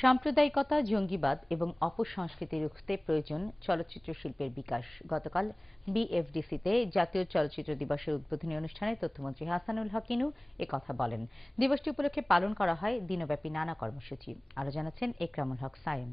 সাম্প্রদায়িকতা, জঙ্গিবাদ এবং অপসংস্কৃতি রুখতে প্রয়োজন চলচ্চিত্র শিল্পের বিকাশ। গতকাল বিএফডিসিতে জাতীয় চলচ্চিত্র দিবসের উদ্বোধনী অনুষ্ঠানে তথ্যমন্ত্রী হাসানুল হক ইনু একথা বলেন। দিবসটি উপলক্ষে পালন করা হয় দিনব্যাপী নানা কর্মসূচি। আরও জানাচ্ছেন একরামুল হক সায়েম।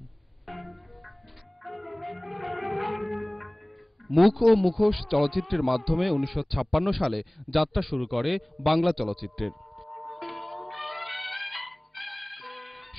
মুখ ও মুখোশ চলচ্চিত্রের মাধ্যমে উনিশশো ছাপ্পান্ন সালে যাত্রা শুরু করে বাংলা চলচ্চিত্রের।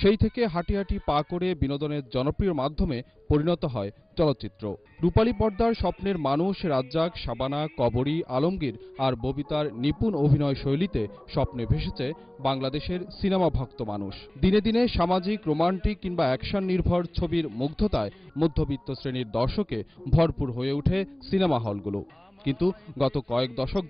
সেই থেকে হাঁটি হাঁটি পা করে বিনোদনের জনপ্রিয় মাধ্যমে পরিণত হয় চলচ্চিত্র। রূপালী পর্দার স্বপ্নের মানুষ রাজ্জাক সাবানা কবরী, আলমগীর আর ববিতার নিপুণ অভিনয় শৈলীতে স্বপ্নে ভেসেছে বাংলাদেশের সিনেমা ভক্ত মানুষ। দিনে দিনে সামাজিক, রোমান্টিক কিংবা অ্যাকশন নির্ভর ছবির মুগ্ধতায় মধ্যবিত্ত শ্রেণির দর্শকে ভরপুর হয়ে ওঠে সিনেমা হলগুলো। কিন্তু গত কয়েক দশক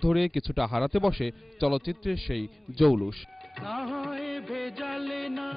ধরে কিছুটা হারাতে বসে চলচ্চিত্রের সেই জৌলুস। না ভেজালে না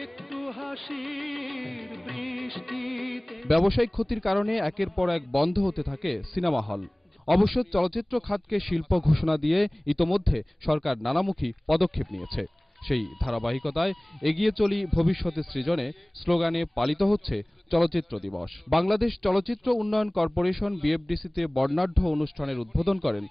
একটু হাসির বৃষ্টিতে। ব্যবসায়িক ক্ষতির কারণে একের পর এক বন্ধ হতে থাকে সিনেমা হল। অবশ্য চলচ্চিত্র খাতকে শিল্প ঘোষণা দিয়ে ইতোমধ্যে সরকার নানামুখী পদক্ষেপ নিয়েছে। সেই ধারাবাহিকতায় এগিয়ে চলি ভবিষ্যতে সৃজনে স্লোগানে পালিত হচ্ছে চলচ্চিত্র দিবস। বাংলাদেশ চলচ্চিত্র উন্নয়ন কর্পোরেশন বিএফডিসিতে বর্ণাঢ্য অনুষ্ঠানের উদ্বোধন করেন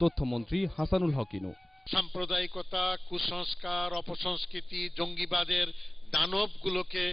তথ্যমন্ত্রী হাসানুল হকিনু সাম্প্রদায়িকতা কুসংস্কার অপসংস্কৃতি জঙ্গিবাদের দানবগুলোকে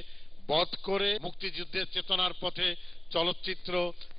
বধ করে মুক্তিযুদ্ধের চেতনার পথে চলচ্চিত্র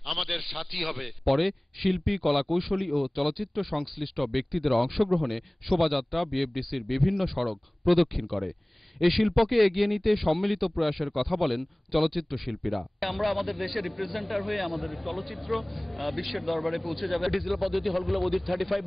আমাদের সাথী হবে। পরে শিল্পী কলাকৌশলী ও চলচ্চিত্র সংশ্লিষ্ট ব্যক্তিদের অংশগ্রহণে শোভাযাত্রা বিএফডিসির বিভিন্ন সড়ক প্রদক্ষিণ করে। এই শিল্পকে এগিয়ে নিতে সম্মিলিত প্রয়াসের কথা বলেন চলচ্চিত্র শিল্পীরা। আমরা আমাদের দেশের রিপ্রেজেন্টার হয়ে আমাদের চলচ্চিত্র আহ, বিশ্বের দরবারে পৌঁছে যাবে। ডিজিটাল পদ্ধতি হলগুলো ওদের থার্টি ফাইভ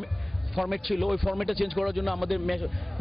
ফরম্যাট ছিল ওই ফরম্যাটটা চেঞ্জ করার জন্য আমাদের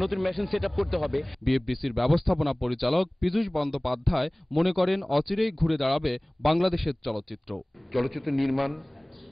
নতুন মেশিন সেট করতে হবে। বিএফডিসির ব্যবস্থাপনা পরিচালক পীযূষ বন্দ্যোপাধ্যায় মনে করেন অচিরেই ঘুরে দাঁড়াবে বাংলাদেশের চলচ্চিত্র। চলচ্চিত্র নির্মাণ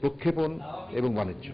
প্রক্ষেপণ এবং বাণিজ্য।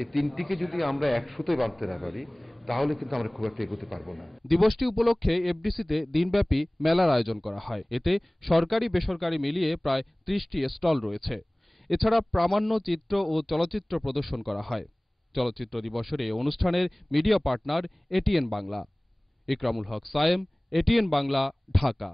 এই তিনটিকে যদি আমরা একসাথে বাঁধতে না পারি তাহলে কিন্তু আমরা খুব একটা এগোতে পারব না। দিবসটি উপলক্ষে এফডিসিতে দিনব্যাপী মেলার আয়োজন করা হয়। এতে সরকারি বেসরকারি মিলিয়ে প্রায় ত্রিশটি স্টল রয়েছে। এছাড়া প্রামাণ্য চিত্র ও চলচ্চিত্র প্রদর্শন করা হয়। চলচ্চিত্র দিবসের এই অনুষ্ঠানের media partner ATN Bangla. Ikramul Haque Sayem ATN Bangla Dhaka.